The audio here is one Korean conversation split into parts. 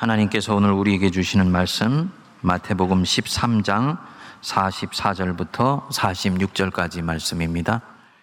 하나님께서 오늘 우리에게 주시는 말씀 마태복음 13장 44절부터 46절까지 말씀입니다.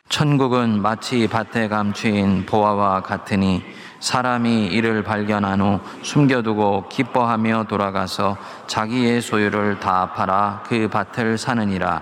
천국은 마치 밭에 감추인 보화와 같으니 사람이 이를 발견한 후 숨겨두고 기뻐하며 돌아가서 자기의 소유를 다 팔아 그 밭을 사느니라.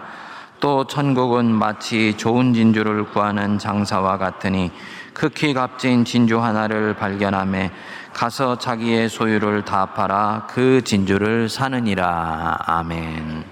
또 천국은 마치 좋은 진주를 구하는 장사와 같으니 극히 값진 진주 하나를 발견함에 가서 자기의 소유를 다 팔아 그 진주를 사느니라. 아멘.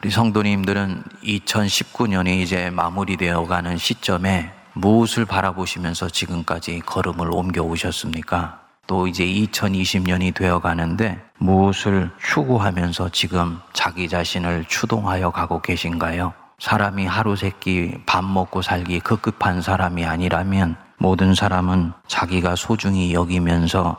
우리 성도님들은 2019년이 이제 마무리되어 가는 시점에 무엇을 바라보시면서 지금까지 걸음을 옮겨 오셨습니까? 또 이제 2020년이 되어 가는데 무엇을 추구하면서 지금 자기 자신을 추동하여 가고 계신가요? 사람이 하루 세끼 밥 먹고 살기 급급한 사람이 아니라면 모든 사람은 자기가 소중히 여기면서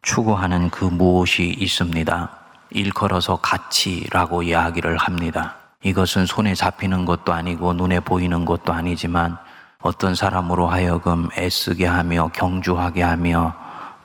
추구하는 그 무엇이 있습니다. 일컬어서 가치라고 이야기를 합니다. 이것은 손에 잡히는 것도 아니고 눈에 보이는 것도 아니지만 어떤 사람으로 하여금 애쓰게 하며 경주하게 하며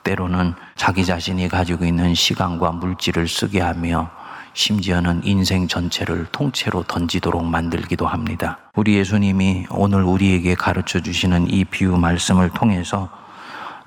때로는 자기 자신이 가지고 있는 시간과 물질을 쓰게 하며 심지어는 인생 전체를 통째로 던지도록 만들기도 합니다. 우리 예수님이 오늘 우리에게 가르쳐 주시는 이 비유 말씀을 통해서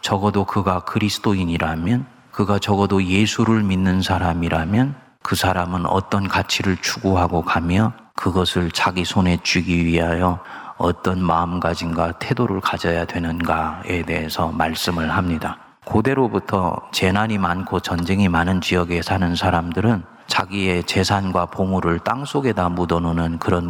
적어도 그가 그리스도인이라면 그가 적어도 예수를 믿는 사람이라면 그 사람은 어떤 가치를 추구하고 가며 그것을 자기 손에 쥐기 위하여 어떤 마음가짐과 태도를 가져야 되는가에 대해서 말씀을 합니다. 고대로부터 재난이 많고 전쟁이 많은 지역에 사는 사람들은 자기의 재산과 보물을 땅 속에다 묻어놓는 그런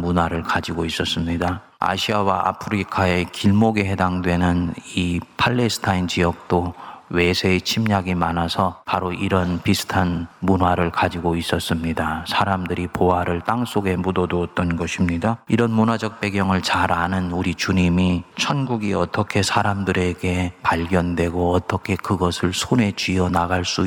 문화를 가지고 있었습니다. 아시아와 아프리카의 길목에 해당되는 이 팔레스타인 지역도 외세의 침략이 많아서 바로 이런 비슷한 문화를 가지고 있었습니다. 사람들이 보화를 땅 속에 묻어두었던 것입니다. 이런 문화적 배경을 잘 아는 우리 주님이 천국이 어떻게 사람들에게 발견되고 어떻게 그것을 손에 쥐어 나갈 수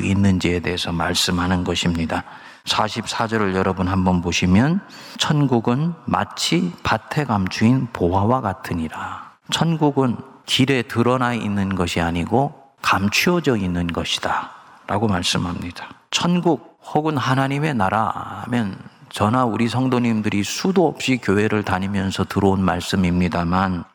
있는지에 대해서 말씀하는 것입니다. 44절을 여러분 한번 보시면 천국은 마치 밭에 감추인 보화와 같으니라. 천국은 길에 드러나 있는 것이 아니고 감추어져 있는 것이다. 라고 말씀합니다. 천국 혹은 하나님의 나라면 저나 우리 성도님들이 수도 없이 교회를 다니면서 들어온 말씀입니다만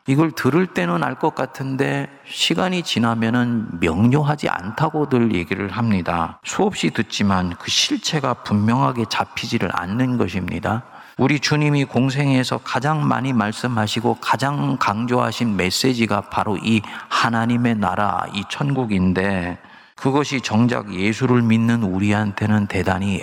이걸 들을 때는 알 것 같은데 시간이 지나면은 명료하지 않다고들 얘기를 합니다. 수없이 듣지만 그 실체가 분명하게 잡히지를 않는 것입니다. 우리 주님이 공생에서 가장 많이 말씀하시고 가장 강조하신 메시지가 바로 이 하나님의 나라, 이 천국인데 그것이 정작 예수를 믿는 우리한테는 대단히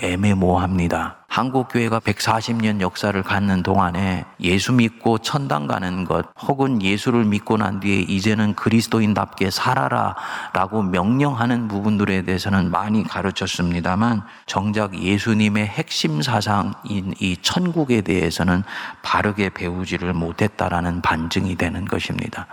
애매모호합니다. 한국 교회가 140년 역사를 갖는 동안에 예수 믿고 천당 가는 것 혹은 예수를 믿고 난 뒤에 이제는 그리스도인답게 살아라 라고 명령하는 부분들에 대해서는 많이 가르쳤습니다만 정작 예수님의 핵심 사상인 이 천국에 대해서는 바르게 배우지를 못했다라는 반증이 되는 것입니다.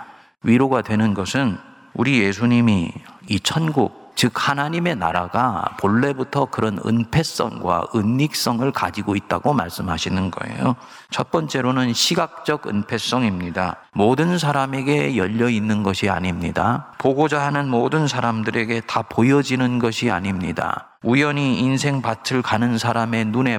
위로가 되는 것은 우리 예수님이 이 천국 즉 하나님의 나라가 본래부터 그런 은폐성과 은닉성을 가지고 있다고 말씀하시는 거예요. 첫 번째로는 시각적 은폐성입니다. 모든 사람에게 열려 있는 것이 아닙니다. 보고자 하는 모든 사람들에게 다 보여지는 것이 아닙니다. 우연히 인생 밭을 가는 사람의 눈에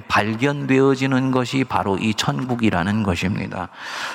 발견되어지는 것이 바로 이 천국이라는 것입니다.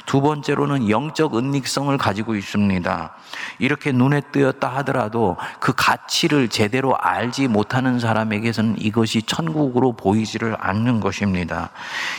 두 번째로는 영적 은닉성을 가지고 있습니다. 이렇게 눈에 뜨였다 하더라도 그 가치를 제대로 알지 못하는 사람에게서는 이것이 천국으로 보이지를 않는 것입니다.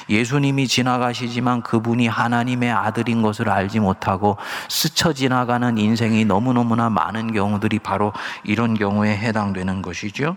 예수님이 지나가시지만 그분이 하나님의 아들인 것을 알지 못 하고 스쳐 지나가는 인생이 너무너무나 많은 경우들이 바로 이런 경우에 해당되는 것이죠.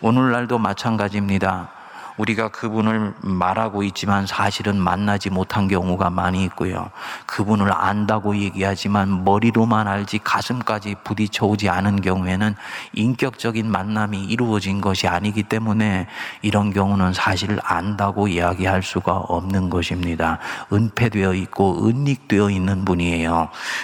오늘날도 마찬가지입니다. 우리가 그분을 말하고 있지만 사실은 만나지 못한 경우가 많이 있고요. 그분을 안다고 얘기하지만 머리로만 알지 가슴까지 부딪혀 오지 않은 경우에는 인격적인 만남이 이루어진 것이 아니기 때문에 이런 경우는 사실 안다고 이야기할 수가 없는 것입니다. 은폐되어 있고 은닉되어 있는 분이에요.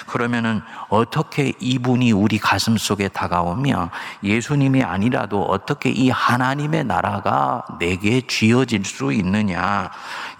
그러면은 어떻게 이분이 우리 가슴 속에 다가오며 예수님이 아니라도 어떻게 이 하나님의 나라가 내게 쥐어질 수 있느냐?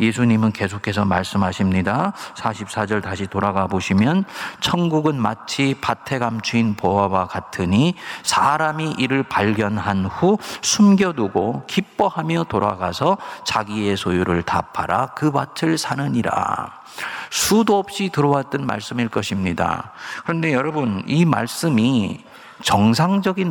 예수님은 계속해서 말씀하십니다. 44절 다시 돌아가 보시면 천국은 마치 밭에 감추인 보화와 같으니 사람이 이를 발견한 후 숨겨두고 기뻐하며 돌아가서 자기의 소유를 다 팔아 그 밭을 사느니라. 수도 없이 들어왔던 말씀일 것입니다. 그런데 여러분, 이 말씀이 정상적인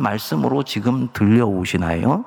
말씀으로 지금 들려오시나요?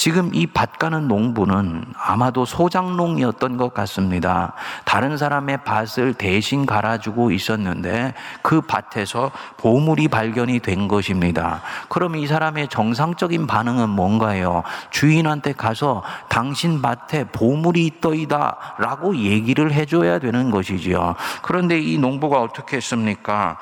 지금 이 밭 가는 농부는 아마도 소장농이었던 것 같습니다. 다른 사람의 밭을 대신 갈아주고 있었는데 그 밭에서 보물이 발견이 된 것입니다. 그럼 이 사람의 정상적인 반응은 뭔가요? 주인한테 가서 당신 밭에 보물이 있더이다 라고 얘기를 해줘야 되는 것이지요. 그런데 이 농부가 어떻게 했습니까?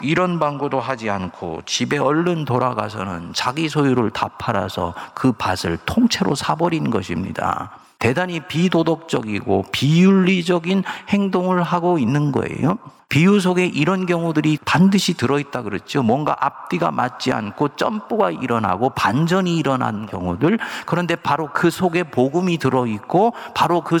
이런 방구도 하지 않고 집에 얼른 돌아가서는 자기 소유를 다 팔아서 그 밭을 통째로 사버린 것입니다. 대단히 비도덕적이고 비윤리적인 행동을 하고 있는 거예요. 비유 속에 이런 경우들이 반드시 들어있다 그랬죠. 뭔가 앞뒤가 맞지 않고 점프가 일어나고 반전이 일어난 경우들. 그런데 바로 그 속에 복음이 들어있고 바로 그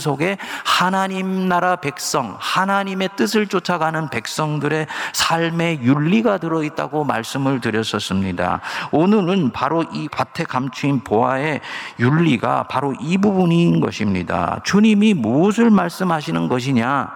속에 하나님 나라 백성, 하나님의 뜻을 쫓아가는 백성들의 삶의 윤리가 들어있다고 말씀을 드렸었습니다. 오늘은 바로 이 밭에 감추인 보아의 윤리가 바로 이 부분인 것입니다. 주님이 무엇을 말씀하시는 것이냐?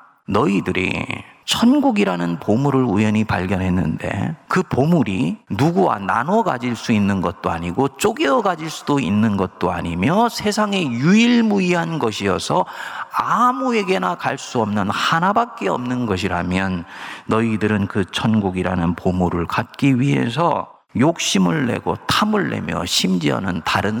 너희들이 천국이라는 보물을 우연히 발견했는데 그 보물이 누구와 나눠 가질 수 있는 것도 아니고 쪼개어 가질 수도 있는 것도 아니며 세상에 유일무이한 것이어서 아무에게나 갈 수 없는 하나밖에 없는 것이라면 너희들은 그 천국이라는 보물을 갖기 위해서 욕심을 내고 탐을 내며 심지어는 다른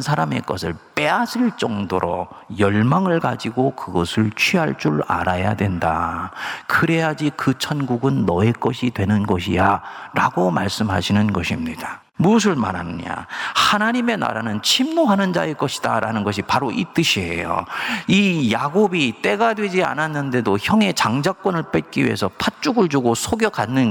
사람의 것을 빼앗을 정도로 열망을 가지고 그것을 취할 줄 알아야 된다. 그래야지 그 천국은 너의 것이 되는 것이야. 라고 말씀하시는 것입니다. 무엇을 말하느냐? 하나님의 나라는 침노하는 자의 것이다 라는 것이 바로 이 뜻이에요. 이 야곱이 때가 되지 않았는데도 형의 장자권을 뺏기 위해서 팥죽을 주고 속여 갖는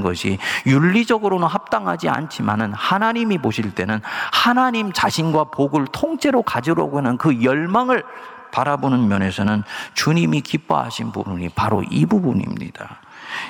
것이 윤리적으로는 합당하지 않지만은 하나님이 보실 때는 하나님 자신과 복을 통째로 가지려고 하는 그 열망을 바라보는 면에서는 주님이 기뻐하신 부분이 바로 이 부분입니다.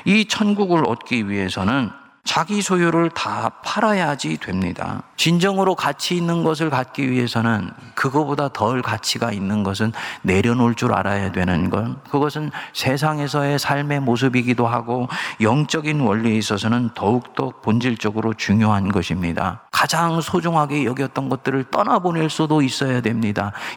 이 천국을 얻기 위해서는 자기 소유를 다 팔아야지 됩니다. 진정으로 가치 있는 것을 갖기 위해서는 그거보다 덜 가치가 있는 것은 내려놓을 줄 알아야 되는 것. 그것은 세상에서의 삶의 모습이기도 하고 영적인 원리에 있어서는 더욱더 본질적으로 중요한 것입니다. 가장 소중하게 여겼던 것들을 떠나보낼 수도 있어야 됩니다.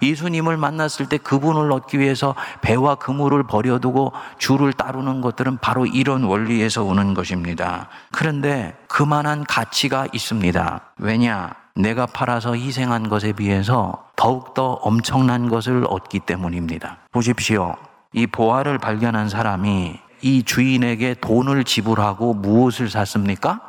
예수님을 만났을 때 그분을 얻기 위해서 배와 그물을 버려두고 주를 따르는 것들은 바로 이런 원리에서 오는 것입니다. 그런데 그만한 가치가 있습니다. 왜냐? 내가 팔아서 희생한 것에 비해서 더욱더 엄청난 것을 얻기 때문입니다. 보십시오. 이 보화를 발견한 사람이 이 주인에게 돈을 지불하고 무엇을 샀습니까?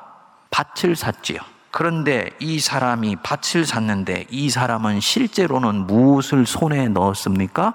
밭을 샀지요. 그런데 이 사람이 밭을 샀는데 이 사람은 실제로는 무엇을 손에 넣었습니까?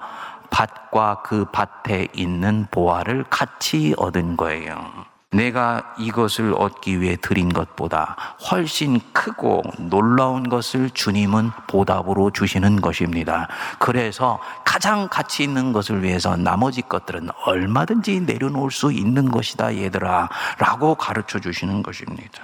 밭과 그 밭에 있는 보화를 같이 얻은 거예요. 내가 이것을 얻기 위해 드린 것보다 훨씬 크고 놀라운 것을 주님은 보답으로 주시는 것입니다. 그래서 가장 가치 있는 것을 위해서 나머지 것들은 얼마든지 내려놓을 수 있는 것이다, 얘들아. 라고 가르쳐 주시는 것입니다.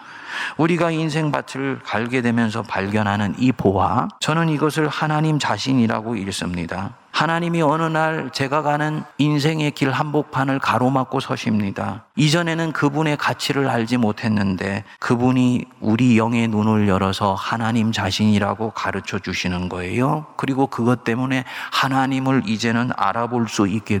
우리가 인생밭을 갈게 되면서 발견하는 이 보화, 저는 이것을 하나님 자신이라고 읽습니다. 하나님이 어느 날 제가 가는 인생의 길 한복판을 가로막고 서십니다. 이전에는 그분의 가치를 알지 못했는데 그분이 우리 영의 눈을 열어서 하나님 자신이라고 가르쳐 주시는 거예요. 그리고 그것 때문에 하나님을 이제는 알아볼 수 있게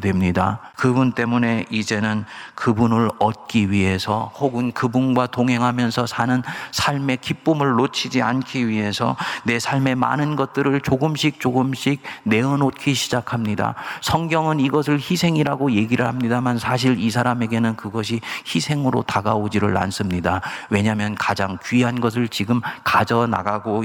됩니다. 그분 때문에 이제는 그분을 얻기 위해서 혹은 그분과 동행하면서 사는 삶의 기쁨을 놓치지 않기 위해서 내 삶의 많은 것들을 조금씩 조금씩 내어놓기 시작합니다. 성경은 이것을 희생이라고 얘기를 합니다만 사실 이 사람에게는 그것이 희생으로 다가오지를 않습니다. 왜냐하면 가장 귀한 것을 지금 가져 나가고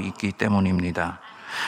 있기 때문입니다.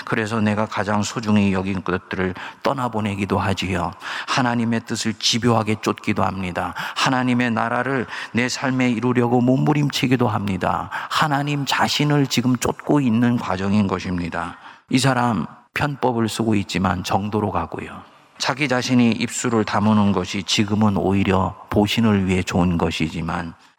그래서 내가 가장 소중히 여긴 것들을 떠나보내기도 하지요. 하나님의 뜻을 집요하게 쫓기도 합니다. 하나님의 나라를 내 삶에 이루려고 몸부림치기도 합니다. 하나님 자신을 지금 쫓고 있는 과정인 것입니다. 이 사람 편법을 쓰고 있지만 정도로 가고요. 자기 자신이 입술을 다무는 것이 지금은 오히려 보신을 위해 좋은 것이지만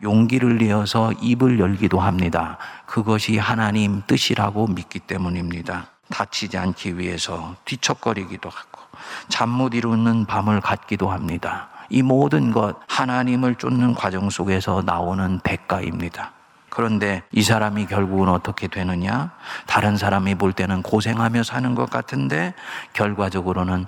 용기를 내어서 입을 열기도 합니다. 그것이 하나님 뜻이라고 믿기 때문입니다. 다치지 않기 위해서 뒤척거리기도 하고 잠 못 이루는 밤을 갖기도 합니다. 이 모든 것 하나님을 쫓는 과정 속에서 나오는 대가입니다. 그런데 이 사람이 결국은 어떻게 되느냐? 다른 사람이 볼 때는 고생하며 사는 것 같은데 결과적으로는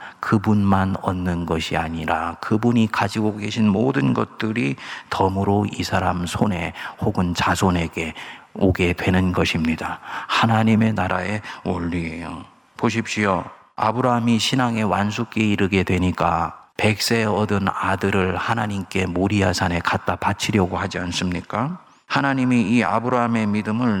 그분만 얻는 것이 아니라 그분이 가지고 계신 모든 것들이 덤으로 이 사람 손에 혹은 자손에게 오게 되는 것입니다. 하나님의 나라의 원리예요. 보십시오. 아브라함이 신앙의 완숙기에 이르게 되니까 백세 얻은 아들을 하나님께 모리아산에 갖다 바치려고 하지 않습니까? 하나님이 이 아브라함의 믿음을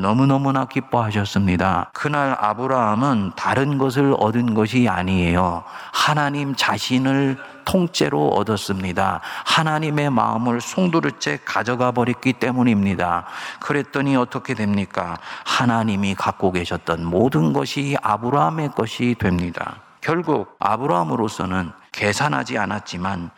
너무너무나 기뻐하셨습니다. 그날 아브라함은 다른 것을 얻은 것이 아니에요. 하나님 자신을 통째로 얻었습니다. 하나님의 마음을 송두리째 가져가 버렸기 때문입니다. 그랬더니 어떻게 됩니까? 하나님이 갖고 계셨던 모든 것이 아브라함의 것이 됩니다. 결국 아브라함으로서는 계산하지 않았지만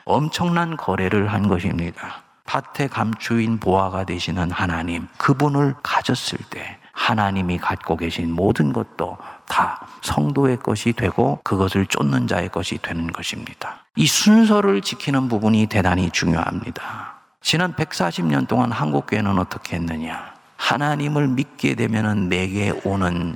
엄청난 거래를 한 것입니다. 밭의 감추인 보아가 되시는 하나님, 그분을 가졌을 때 하나님이 갖고 계신 모든 것도 다 성도의 것이 되고 그것을 쫓는 자의 것이 되는 것입니다. 이 순서를 지키는 부분이 대단히 중요합니다. 지난 140년 동안 한국교회는 어떻게 했느냐? 하나님을 믿게 되면 내게 오는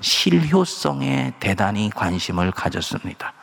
실효성에 대단히 관심을 가졌습니다.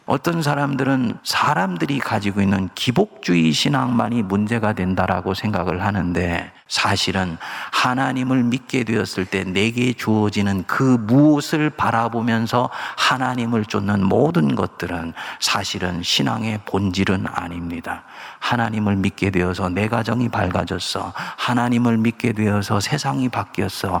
어떤 사람들은 사람들이 가지고 있는 기복주의 신앙만이 문제가 된다라고 생각을 하는데 사실은 하나님을 믿게 되었을 때 내게 주어지는 그 무엇을 바라보면서 하나님을 쫓는 모든 것들은 사실은 신앙의 본질은 아닙니다. 하나님을 믿게 되어서 내 가정이 밝아졌어. 하나님을 믿게 되어서 세상이 바뀌었어.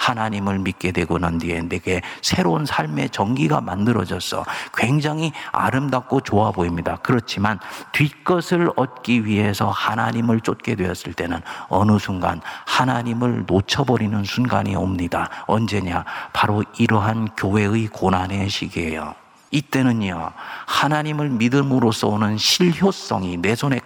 하나님을 믿게 되고 난 뒤에 내게 새로운 삶의 전기가 만들어졌어. 굉장히 아름답고 좋아 보입니다. 그렇지만 뒷것을 얻기 위해서 하나님을 쫓게 되었을 때는 어느 순간 하나님을 놓쳐버리는 순간이 옵니다. 언제냐? 바로 이러한 교회의 고난의 시기예요. 이때는요, 하나님을 믿음으로써 오는 실효성이 내 손에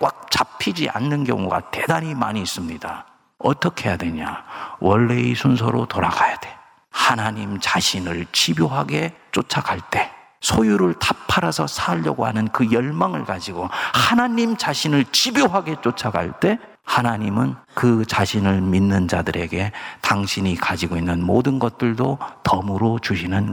꽉 잡히지 않는 경우가 대단히 많이 있습니다. 어떻게 해야 되냐? 원래의 순서로 돌아가야 돼. 하나님 자신을 집요하게 쫓아갈 때, 소유를 다 팔아서 살려고 하는 그 열망을 가지고 하나님 자신을 집요하게 쫓아갈 때, 하나님은 그 자신을 믿는 자들에게 당신이 가지고 있는 모든 것들도 덤으로 주시는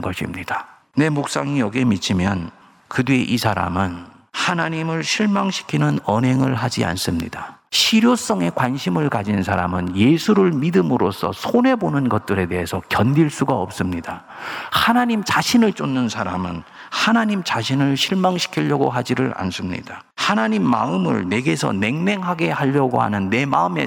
것입니다. 내 묵상이 여기에 미치면 그 뒤에 이 사람은 하나님을 실망시키는 언행을 하지 않습니다. 실효성에 관심을 가진 사람은 예수를 믿음으로써 손해보는 것들에 대해서 견딜 수가 없습니다. 하나님 자신을 쫓는 사람은 하나님 자신을 실망시키려고 하지를 않습니다. 하나님 마음을 내게서 냉랭하게 하려고 하는 내 마음의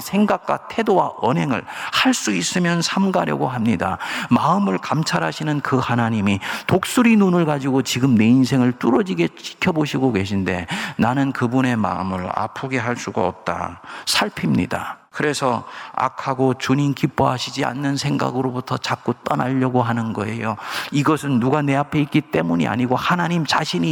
생각과 태도와 언행을 할 수 있으면 삼가려고 합니다. 마음을 감찰하시는 그 하나님이 독수리 눈을 가지고 지금 내 인생을 뚫어지게 지켜보시고 계신데 나는 그분의 마음을 아프게 할 수가 없다. 살핍니다. 그래서 악하고 주님 기뻐하시지 않는 생각으로부터 자꾸 떠나려고 하는 거예요. 이것은 누가 내 앞에 있기 때문이 아니고 하나님 자신이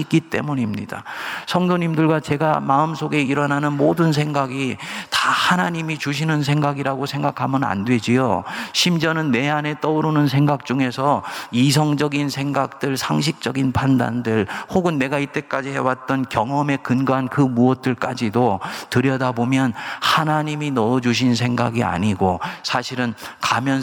있기 때문입니다. 성도님들과 제가 마음속에 일어나는 모든 생각이 다 하나님이 주시는 생각이라고 생각하면 안 되지요. 심지어는 내 안에 떠오르는 생각 중에서 이성적인 생각들, 상식적인 판단들, 혹은 내가 이때까지 해왔던 경험에 근거한 그 무엇들까지도 들여다보면 하나님이 넣어주신 주신 생각이 아니고 사실은 가면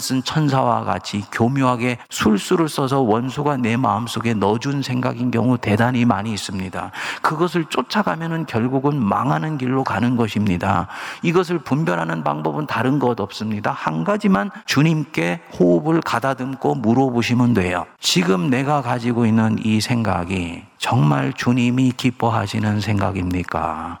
쓴 천사와 같이 교묘하게 술수를 써서 원수가 내 마음속에 넣어준 생각인 경우 대단히 많이 있습니다. 그것을 쫓아가면은 결국은 망하는 길로 가는 것입니다. 이것을 분별하는 방법은 다른 것 없습니다. 한 가지만 주님께 호흡을 가다듬고 물어보시면 돼요. 지금 내가 가지고 있는 이 생각이 정말 주님이 기뻐하시는 생각입니까?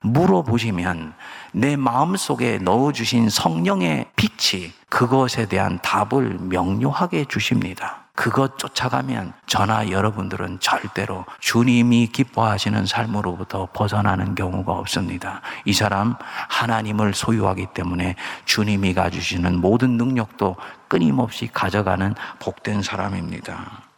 물어보시면 내 마음 속에 넣어주신 성령의 빛이 그것에 대한 답을 명료하게 주십니다. 그것 쫓아가면 저나 여러분들은 절대로 주님이 기뻐하시는 삶으로부터 벗어나는 경우가 없습니다. 이 사람 하나님을 소유하기 때문에 주님이 가주시는 모든 능력도 끊임없이 가져가는 복된 사람입니다.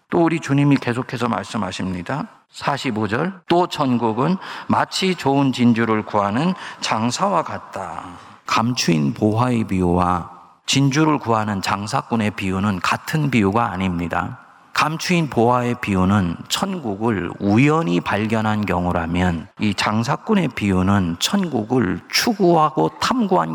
또 우리 주님이 계속해서 말씀하십니다. 45절. 또 천국은 마치 좋은 진주를 구하는 장사와 같다. 감추인 보화의 비유와 진주를 구하는 장사꾼의 비유는 같은 비유가 아닙니다. 감추인 보화의 비유는 천국을 우연히 발견한 경우라면 이 장사꾼의 비유는 천국을 추구하고 탐구한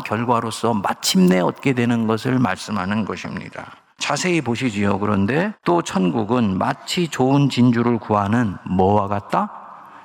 결과로서 마침내 얻게 되는 것을 말씀하는 것입니다. 자세히 보시지요. 그런데 또 천국은 마치 좋은 진주를 구하는 뭐와 같다?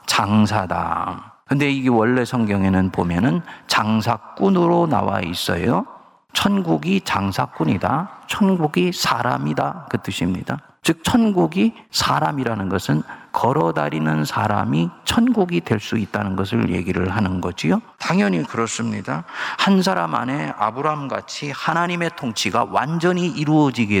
장사다. 근데 이게 원래 성경에는 보면은 장사꾼으로 나와 있어요. 천국이 장사꾼이다. 천국이 사람이다. 그 뜻입니다. 즉, 천국이 사람이라는 것은 걸어 다니는 사람이 천국이 될 수 있다는 것을 얘기를 하는 거지요. 당연히 그렇습니다. 한 사람 안에 아브람 같이 하나님의 통치가 완전히 이루어지게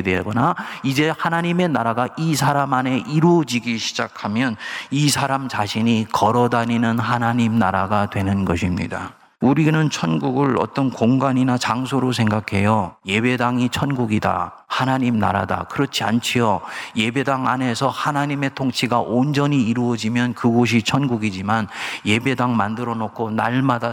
되거나 이제 하나님의 나라가 이 사람 안에 이루어지기 시작하면 이 사람 자신이 걸어 다니는 하나님 나라가 되는 것입니다. 우리는 천국을 어떤 공간이나 장소로 생각해요. 예배당이 천국이다. 하나님 나라다. 그렇지 않지요. 예배당 안에서 하나님의 통치가 온전히 이루어지면 그곳이 천국이지만 예배당 만들어 놓고 날마다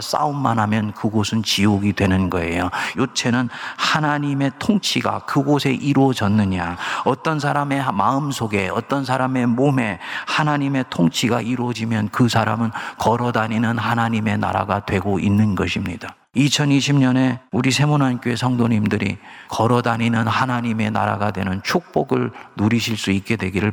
싸움만 하면 그곳은 지옥이 되는 거예요. 요체는 하나님의 통치가 그곳에 이루어졌느냐. 어떤 사람의 마음 속에 어떤 사람의 몸에 하나님의 통치가 이루어지면 그 사람은 걸어 다니는 하나님의 나라가 되고 있는 있는 것입니다. 2020년에 우리 세문안교회 성도님들이 걸어 다니는 하나님의 나라가 되는 축복을 누리실 수 있게 되기를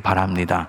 바랍니다.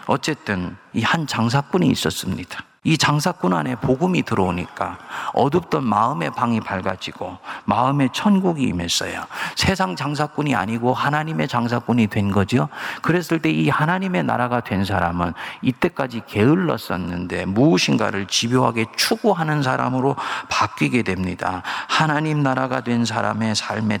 어쨌든 이 한 장사꾼이 있었습니다. 이 장사꾼 안에 복음이 들어오니까 어둡던 마음의 방이 밝아지고 마음의 천국이 임했어요. 세상 장사꾼이 아니고 하나님의 장사꾼이 된 거죠. 그랬을 때 이 하나님의 나라가 된 사람은 이때까지 게을렀었는데 무엇인가를 집요하게 추구하는 사람으로 바뀌게 됩니다. 하나님 나라가 된 사람의 삶의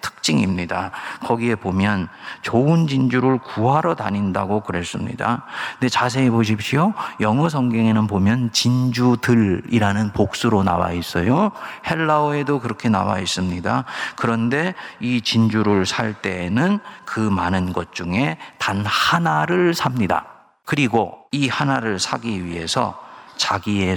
특징입니다. 거기에 보면 좋은 진주를 구하러 다닌다고 그랬습니다. 근데 자세히 보십시오. 영어 성경에는 보면 진 진주들이라는 복수로 나와 있어요. 헬라어에도 그렇게 나와 있습니다. 그런데 이 진주를 살 때에는 그 많은 것 중에 단 하나를 삽니다. 그리고 이 하나를 사기 위해서 자기의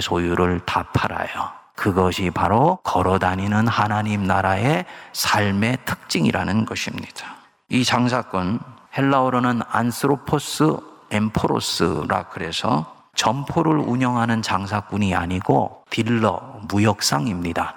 소유를 다 팔아요. 그것이 바로 걸어 다니는 하나님 나라의 삶의 특징이라는 것입니다. 이 장사건 헬라어로는 안스로포스 엠포로스라 그래서 점포를 운영하는 장사꾼이 아니고 딜러, 무역상입니다.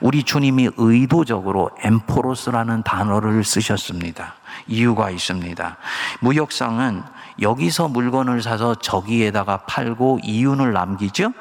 우리 주님이 의도적으로 엠포로스라는 단어를 쓰셨습니다. 이유가 있습니다. 무역상은 여기서 물건을 사서 저기에다가 팔고 이윤을 남기죠?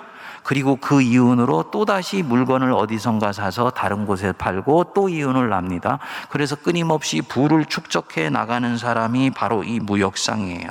그리고 그 이윤으로 또다시 물건을 어디선가 사서 다른 곳에 팔고 또 이윤을 납니다. 그래서 끊임없이 부를 축적해 나가는 사람이 바로 이 무역상이에요.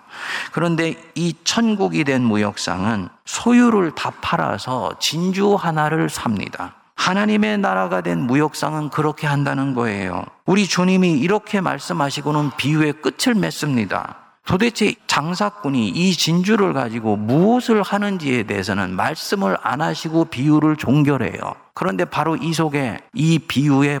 그런데 이 천국이 된 무역상은 소유를 다 팔아서 진주 하나를 삽니다. 하나님의 나라가 된 무역상은 그렇게 한다는 거예요. 우리 주님이 이렇게 말씀하시고는 비유의 끝을 맺습니다. 도대체 장사꾼이 이 진주를 가지고 무엇을 하는지에 대해서는 말씀을 안 하시고 비유를 종결해요. 그런데 바로 이 속에 이 비유의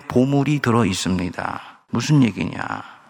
보물이 들어 있습니다. 무슨 얘기냐?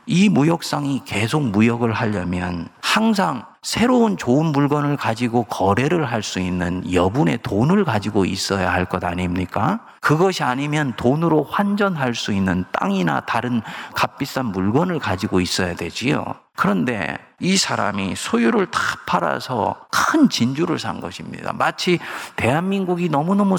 이 무역상이 계속 무역을 하려면 항상 새로운 좋은 물건을 가지고 거래를 할 수 있는 여분의 돈을 가지고 있어야 할 것 아닙니까? 그것이 아니면 돈으로 환전할 수 있는 땅이나 다른 값비싼 물건을 가지고 있어야 되지요. 그런데 이 사람이 소유를 다 팔아서 큰 진주를 산 것입니다. 마치 대한민국이 너무너무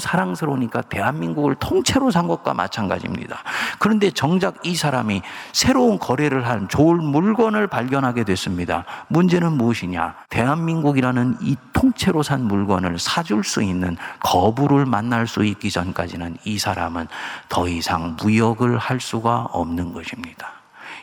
사랑스러우니까 대한민국을 통째로 산 것과 마찬가지입니다. 그런데 정작 이 사람이 새로운 거래를 한 좋은 물건을 발견하게 됐습니다. 문제는 무엇이냐? 대한민국이라는 이 통째로 산 물건을 사줄 수 있는 거부를 만날 수 있기 전까지는 이 사람은 더 이상 무역을 할 수가 없는 것입니다.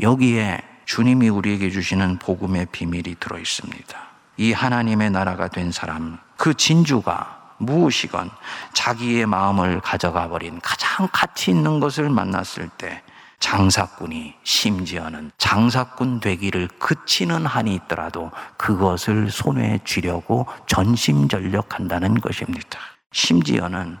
여기에 주님이 우리에게 주시는 복음의 비밀이 들어 있습니다. 이 하나님의 나라가 된 사람, 그 진주가 무엇이건 자기의 마음을 가져가 버린 가장 가치 있는 것을 만났을 때 장사꾼이 심지어는 장사꾼 되기를 그치는 한이 있더라도 그것을 손에 쥐려고 전심전력한다는 것입니다. 심지어는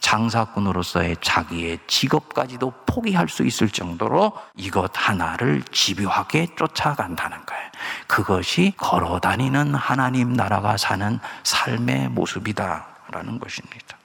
장사꾼으로서의 자기의 직업까지도 포기할 수 있을 정도로 이것 하나를 집요하게 쫓아간다는 거예요. 그것이 걸어 다니는 하나님 나라가 사는 삶의 모습이다라는 것입니다.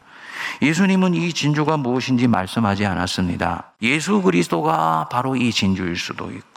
예수님은 이 진주가 무엇인지 말씀하지 않았습니다. 예수 그리스도가 바로 이 진주일 수도 있고,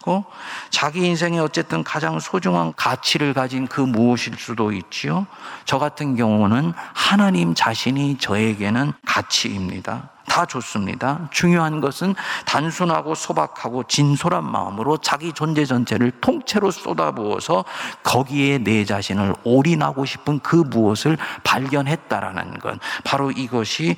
자기 인생에 어쨌든 가장 소중한 가치를 가진 그 무엇일 수도 있지요. 저 같은 경우는 하나님 자신이 저에게는 가치입니다. 다 좋습니다. 중요한 것은 단순하고 소박하고 진솔한 마음으로 자기 존재 전체를 통째로 쏟아부어서 거기에 내 자신을 올인하고 싶은 그 무엇을 발견했다라는 것. 바로 이것이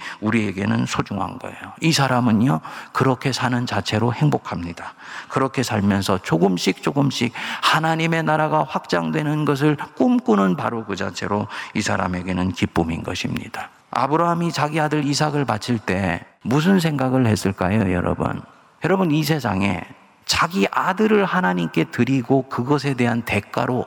우리에게는 소중한 거예요. 이 사람은요, 그렇게 사는 자체로 행복합니다. 그렇게 살면 서 조금씩 조금씩 하나님의 나라가 확장되는 것을 꿈꾸는 바로 그 자체로 이 사람에게는 기쁨인 것입니다. 아브라함이 자기 아들 이삭을 바칠 때 무슨 생각을 했을까요, 여러분? 여러분, 이 세상에 자기 아들을 하나님께 드리고 그것에 대한 대가로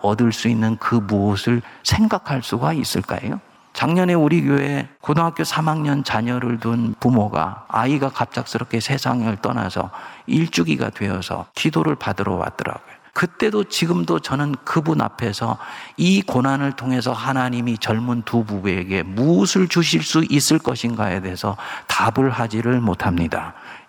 얻을 수 있는 그 무엇을 생각할 수가 있을까요? 작년에 우리 교회 고등학교 3학년 자녀를 둔 부모가 아이가 갑작스럽게 세상을 떠나서 일주기가 되어서 기도를 받으러 왔더라고요. 그때도 지금도 저는 그분 앞에서 이 고난을 통해서 하나님이 젊은 두 부부에게 무엇을 주실 수 있을 것인가에 대해서 답을 하지를 못합니다.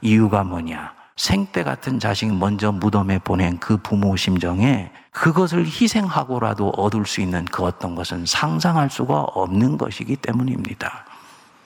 이유가 뭐냐? 생때 같은 자식 먼저 무덤에 보낸 그 부모 심정에 그것을 희생하고라도 얻을 수 있는 그 어떤 것은 상상할 수가 없는 것이기 때문입니다.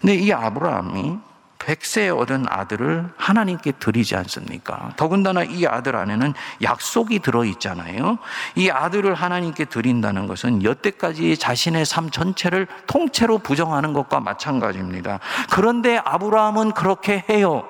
근데 이 아브라함이 백세 얻은 아들을 하나님께 드리지 않습니까? 더군다나 이 아들 안에는 약속이 들어있잖아요. 이 아들을 하나님께 드린다는 것은 여태까지 자신의 삶 전체를 통째로 부정하는 것과 마찬가지입니다. 그런데 아브라함은 그렇게 해요.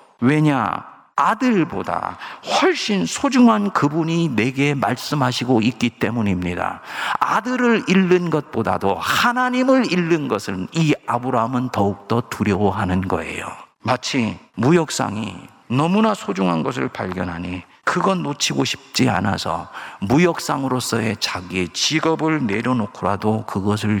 왜냐? 아들보다 훨씬 소중한 그분이 내게 말씀하시고 있기 때문입니다. 아들을 잃는 것보다도 하나님을 잃는 것을 이 아브라함은 더욱더 두려워하는 거예요. 마치 무역상이 너무나 소중한 것을 발견하니 그건 놓치고 싶지 않아서 무역상으로서의 자기의 직업을 내려놓고라도 그것을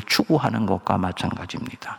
추구하는 것과 마찬가지입니다.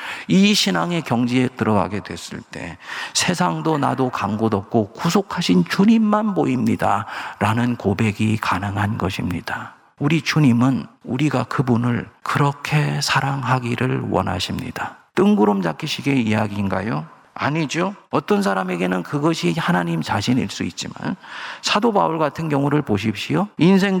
이 신앙의 경지에 들어가게 됐을 때 세상도 나도 간곳 없고 구속하신 주님만 보입니다. 라는 고백이 가능한 것입니다. 우리 주님은 우리가 그분을 그렇게 사랑하기를 원하십니다. 뜬구름 잡기식의 이야기인가요? 아니죠. 어떤 사람에게는 그것이 하나님 자신일 수 있지만 사도 바울 같은 경우를 보십시오. 인생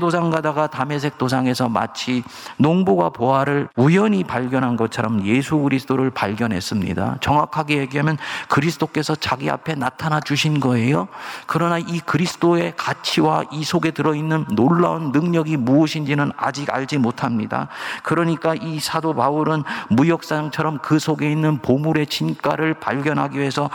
도상 가다가 담에색 도상에서 마치 농부가 보화를 우연히 발견한 것처럼 예수 그리스도를 발견했습니다. 정확하게 얘기하면 그리스도께서 자기 앞에 나타나 주신 거예요. 그러나 이 그리스도의 가치와 이 속에 들어 있는 놀라운 능력이 무엇인지는 아직 알지 못합니다. 그러니까 이 사도 바울은 무역상처럼 그 속에 있는 보물의 진가를 발견하 기 위해서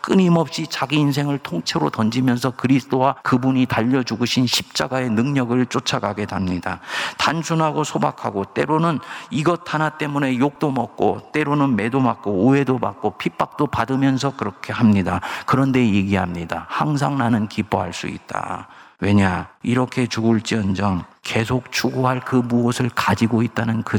끊임없이 자기 인생을 통째로 던지면서 그리스도와 그분이 달려 죽으신 십자가의 능력을 쫓아가게 됩니다. 단순하고 소박하고 때로는 이것 하나 때문에 욕도 먹고 때로는 매도 맞고 오해도 받고 핍박도 받으면서 그렇게 합니다. 그런데 얘기합니다. 항상 나는 기뻐할 수 있다. 왜냐? 이렇게 죽을지언정 계속 추구할 그 무엇을 가지고 있다는 그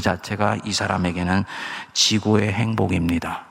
자체가 이 사람에게는 지고의 행복입니다.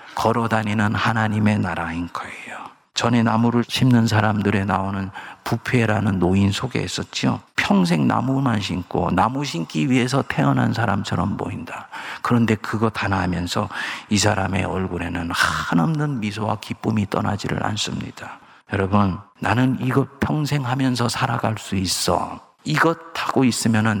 걸어 다니는 하나님의 나라인 거예요. 전에 나무를 심는 사람들에 나오는 부패라는 노인 속에 있었죠. 평생 나무만 심고 나무 심기 위해서 태어난 사람처럼 보인다. 그런데 그것 하나 하면서 이 사람의 얼굴에는 한없는 미소와 기쁨이 떠나지를 않습니다. 여러분, 나는 이것 평생 하면서 살아갈 수 있어. 이것 하고 있으면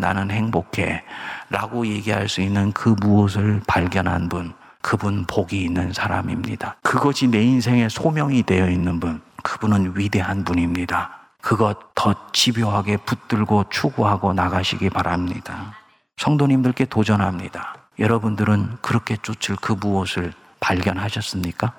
나는 행복해. 라고 얘기할 수 있는 그 무엇을 발견한 분. 그분 복이 있는 사람입니다. 그것이 내 인생의 소명이 되어 있는 분, 그분은 위대한 분입니다. 그것 더 집요하게 붙들고 추구하고 나가시기 바랍니다. 성도님들께 도전합니다. 여러분들은 그렇게 쫓을 그 무엇을 발견하셨습니까?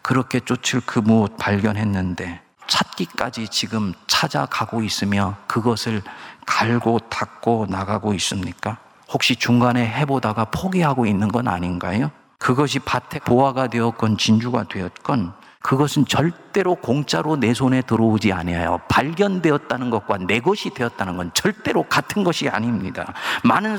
그렇게 쫓을 그 무엇 발견했는데 찾기까지 지금 찾아가고 있으며 그것을 갈고 닦고 나가고 있습니까? 혹시 중간에 해보다가 포기하고 있는 건 아닌가요? 그것이 밭의 보화가 되었건 진주가 되었건 그것은 절대로 공짜로 내 손에 들어오지 아니하여 발견되었다는 것과 내 것이 되었다는 건 절대로 같은 것이 아닙니다. 많은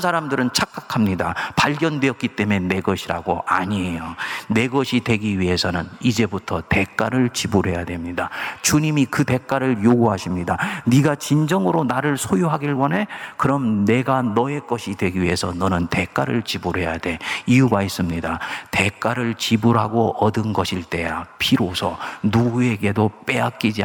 사람들은 착각합니다. 발견되었기 때문에 내 것이라고 아니에요. 내 것이 되기 위해서는 이제부터 대가를 지불해야 됩니다. 주님이 그 대가를 요구하십니다. 네가 진정으로 나를 소유하길 원해? 그럼 내가 너의 것이 되기 위해서 너는 대가를 지불해야 돼. 이유가 있습니다. 대가를 지불하고 얻은 것일 때야 비로 소 누구에게도 빼앗기지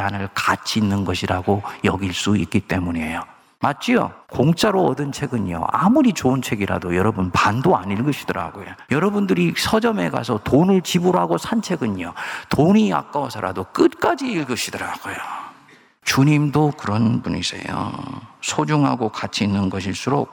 않을 가치 있는 것이라고 여길 수 있기 때문이에요. 맞지요? 공짜로 얻은 책은요, 아무리 좋은 책이라도 여러분 반도 안 읽으시더라고요. 여러분들이 서점에 가서 돈을 지불하고 산 책은요, 돈이 아까워서라도 끝까지 읽으시더라고요. 주님도 그런 분이세요. 소중하고 가치 있는 것일수록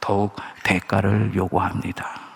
더욱 대가를 요구합니다.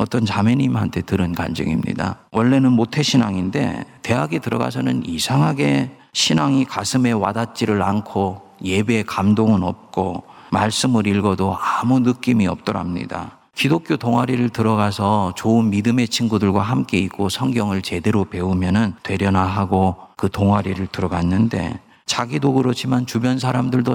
어떤 자매님한테 들은 간증입니다. 원래는 모태신앙인데 대학에 들어가서는 이상하게 신앙이 가슴에 와닿지를 않고 예배에 감동은 없고 말씀을 읽어도 아무 느낌이 없더랍니다. 기독교 동아리를 들어가서 좋은 믿음의 친구들과 함께 있고 성경을 제대로 배우면은 되려나 하고 그 동아리를 들어갔는데 자기도 그렇지만 주변 사람들도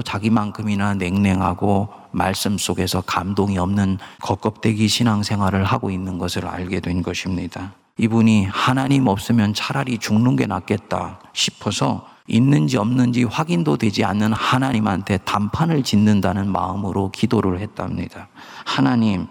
자기만큼이나 냉랭하고 말씀 속에서 감동이 없는 겉껍데기 신앙생활을 하고 있는 것을 알게 된 것입니다. 이분이 하나님 없으면 차라리 죽는 게 낫겠다 싶어서 있는지 없는지 확인도 되지 않는 하나님한테 단판을 짓는다는 마음으로 기도를 했답니다. 하나님,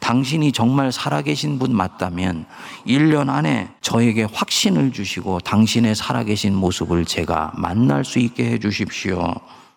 당신이 정말 살아계신 분 맞다면 1년 안에 저에게 확신을 주시고 당신의 살아계신 모습을 제가 만날 수 있게 해 주십시오.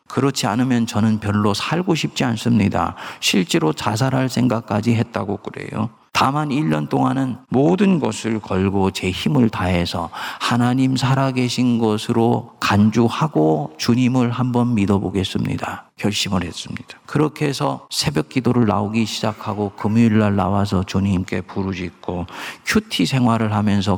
그렇지 않으면 저는 별로 살고 싶지 않습니다. 실제로 자살할 생각까지 했다고 그래요. 다만 1년 동안은 모든 것을 걸고 제 힘을 다해서 하나님 살아계신 것으로 간주하고 주님을 한번 믿어보겠습니다. 결심을 했습니다. 그렇게 해서 새벽 기도를 나오기 시작하고 금요일 날 나와서 주님께 부르짖고 큐티 생활을 하면서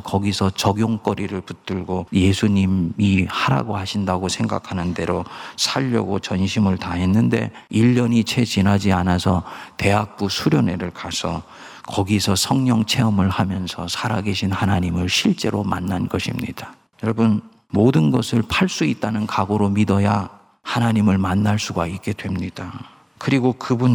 거기서 적용거리를 붙들고 예수님이 하라고 하신다고 생각하는 대로 살려고 전심을 다했는데 1년이 채 지나지 않아서 대학부 수련회를 가서 거기서 성령 체험을 하면서 살아계신 하나님을 실제로 만난 것입니다. 여러분, 모든 것을 팔 수 있다는 각오로 믿어야 하나님을 만날 수가 있게 됩니다. 그리고 그분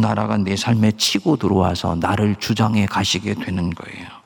나라가 내 삶에 치고 들어와서 나를 주장해 가시게 되는 거예요.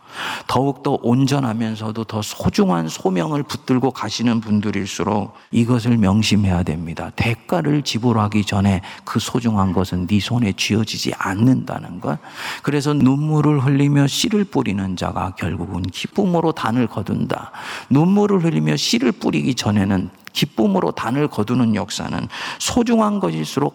더욱더 온전하면서도 더 소중한 소명을 붙들고 가시는 분들일수록 이것을 명심해야 됩니다. 대가를 지불하기 전에 그 소중한 것은 네 손에 쥐어지지 않는다는 것. 그래서 눈물을 흘리며 씨를 뿌리는 자가 결국은 기쁨으로 단을 거둔다. 눈물을 흘리며 씨를 뿌리기 전에는 기쁨으로 단을 거두는 역사는 소중한 것일수록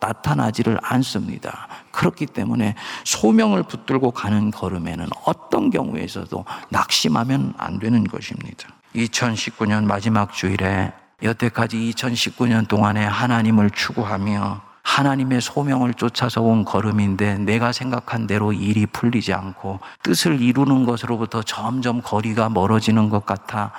나타나지를 않습니다. 그렇기 때문에 소명을 붙들고 가는 걸음에는 어떤 경우에서도 낙심하면 안 되는 것입니다. 2019년 마지막 주일에 여태까지 2019년 동안에 하나님을 추구하며 하나님의 소명을 쫓아서 온 걸음인데 내가 생각한 대로 일이 풀리지 않고 뜻을 이루는 것으로부터 점점 거리가 멀어지는 것 같아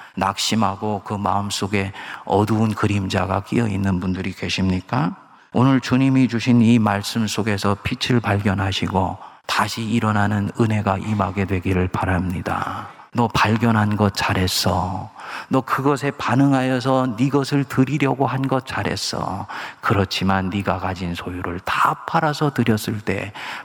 낙심하고 그 마음속에 어두운 그림자가 끼어 있는 분들이 계십니까? 오늘 주님이 주신 이 말씀 속에서 빛을 발견하시고 다시 일어나는 은혜가 임하게 되기를 바랍니다. 너 발견한 것 잘했어. 너 그것에 반응하여서 네 것을 드리려고 한 것 잘했어. 그렇지만 네가 가진 소유를 다 팔아서 드렸을 때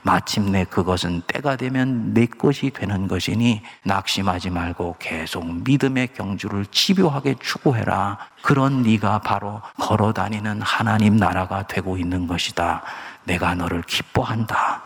마침내 그것은 때가 되면 내 것이 되는 것이니 낙심하지 말고 계속 믿음의 경주를 집요하게 추구해라. 그런 네가 바로 걸어 다니는 하나님 나라가 되고 있는 것이다. 내가 너를 기뻐한다.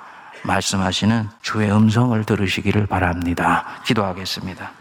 말씀하시는 주의 음성을 들으시기를 바랍니다. 기도하겠습니다.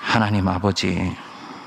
하나님 아버지,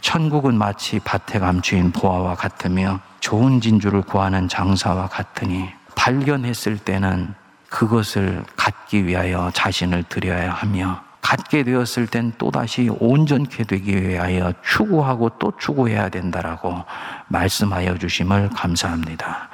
천국은 마치 밭에 감추인 보화와 같으며 좋은 진주를 구하는 장사와 같으니 발견했을 때는 그것을 갖기 위하여 자신을 드려야 하며 갖게 되었을 땐 또다시 온전케 되기 위하여 추구하고 또 추구해야 된다라고 말씀하여 주심을 감사합니다.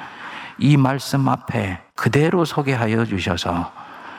이 말씀 앞에 그대로 서게 하여 주셔서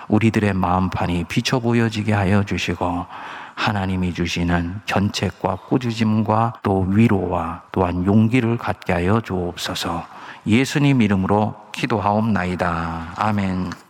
우리들의 마음판이 비춰 보여지게 하여 주시고 하나님이 주시는 견책과 꾸짖음과 또 위로와 또한 용기를 갖게 하여 주옵소서. 예수님 이름으로 기도하옵나이다. 아멘.